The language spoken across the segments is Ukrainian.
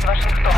з Вашингтона.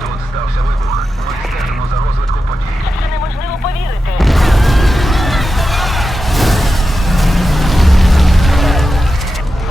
Тут стався вибух. Ми стежимо за розвитком подій. Це неможливо повірити.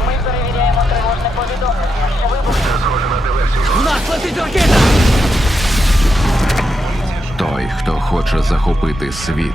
Ми перевіряємо тривожне повідомлення, що вибух схоже на диверсію. У нас летить ракета! Той, хто хоче захопити світ,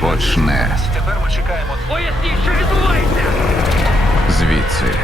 почне Тепер ми чекаємо. Поясніть, що відбувається! звідси.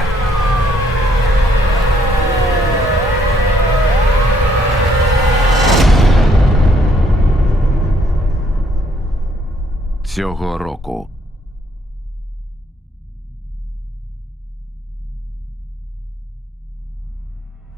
Цього року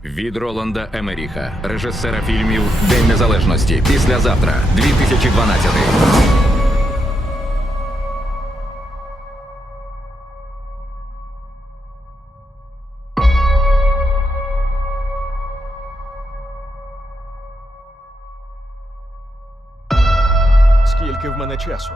від Роланда Емеріха, режисера фільмів День Незалежності. Післязавтра, 2012. Скільки в мене часу?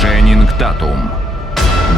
Ченнінг Татум,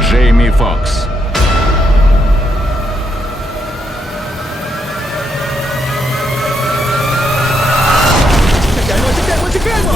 Джеймі Фокс, Тікаємо, тікаємо, тікаємо!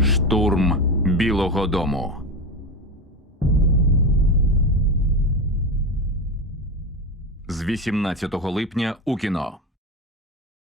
Штурм Білого Дому. З 18 липня у кіно.